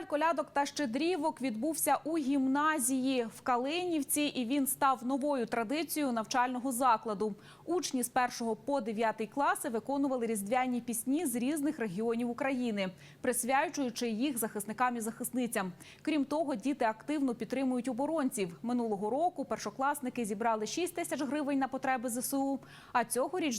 Фестиваль колядок та щедрівок відбувся у гімназії в Калинівці, і він став новою традицією навчального закладу. Учні з 1 по 9 класи виконували різдвяні пісні з різних регіонів України, присвячуючи їх захисникам і захисницям. Крім того, діти активно підтримують оборонців. Минулого року першокласники зібрали 6 тисяч гривень на потреби ЗСУ. А цьогоріч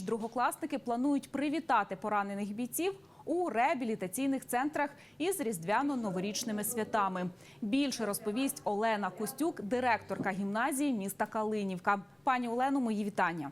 другокласники планують привітати поранених бійців у реабілітаційних центрах із різдвяно-новорічними святами. Більше розповість Олена Костюк, директорка гімназії міста Калинівка. Пані Олено, мої вітання.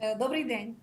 Е, Добрий день.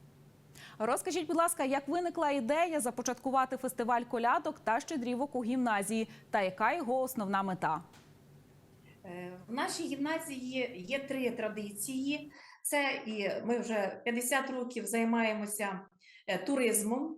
Розкажіть, будь ласка, як виникла ідея започаткувати фестиваль колядок та щедрівок у гімназії, та яка його основна мета? Е, В нашій гімназії є три традиції. Це і ми вже 50 років займаємося е, туризмом.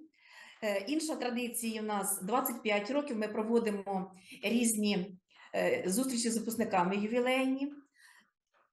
Е, Інша традиція у нас 25 років. Ми проводимо різні е, зустрічі з випускниками ювілейні.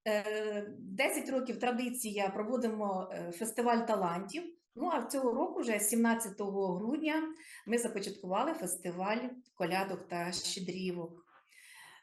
Е, 10 років традиція проводимо е, фестиваль талантів. Ну а цього року, вже 17 грудня, ми започаткували фестиваль колядок та щедрівок.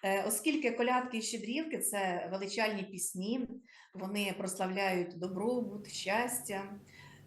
Е, Оскільки колядки і щедрівки це величальні пісні, вони прославляють добробут, щастя.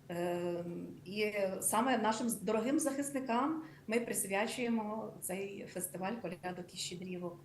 Е, І саме нашим дорогим захисникам ми присвячуємо цей фестиваль колядок і щедрівок.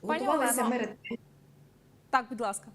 Пані Готувалися ми ретельно. Так, будь ласка.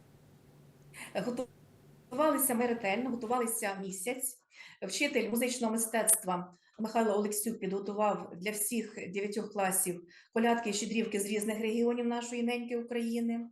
Готувалися ми ретельно, готувалися місяць. Вчитель музичного мистецтва Михайло Олексюк підготував для всіх дев'ятьох класів колядки і щедрівки з різних регіонів нашої неньки України.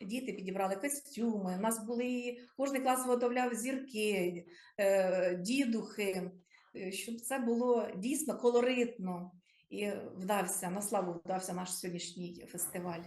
Діти підібрали костюми. У нас були кожен клас виготовляв зірки, е, дідухи, е, щоб це було дійсно колоритно і вдався на славу вдався наш сьогоднішній фестиваль.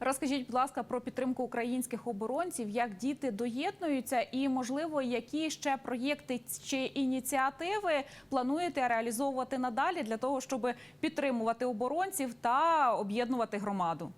Розкажіть, будь ласка, про підтримку українських оборонців, як діти доєднуються, і можливо, які ще проєкти чи ініціативи плануєте реалізовувати надалі для того, щоб підтримувати оборонців та об'єднувати громаду?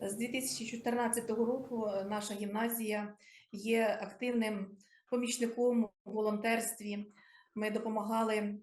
З 2014 року е, наша гімназія є активним помічником у волонтерстві. Ми допомагали,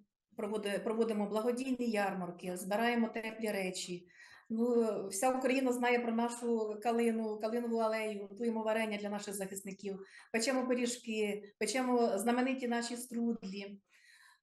проводимо благодійні ярмарки, збираємо теплі речі. Ну, е, вся Україна знає про нашу калину, калинову алею, готуємо варення для наших захисників, печемо пиріжки, печемо знамениті наші струдлі.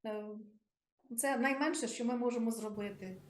Е, Це найменше, що ми можемо зробити,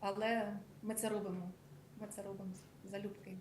але ми це робимо. Ми це робимо залюбки.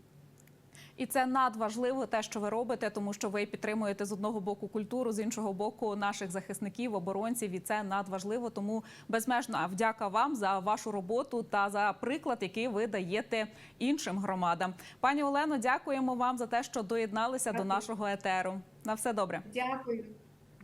І це надважливо те, що ви робите, тому що ви підтримуєте з одного боку культуру, з іншого боку наших захисників, оборонців. І це надважливо. Тому безмежна вдяка вам за вашу роботу та за приклад, який ви даєте іншим громадам. Пані Олено, дякуємо вам за те, що доєдналися до нашого етеру. На все добре. Дякую,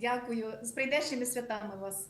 дякую. З прийдешніми святами вас.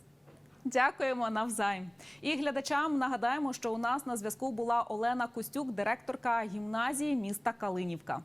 Дякуємо навзаєм. І глядачам нагадаємо, що у нас на зв'язку була Олена Костюк, директорка гімназії міста Калинівка.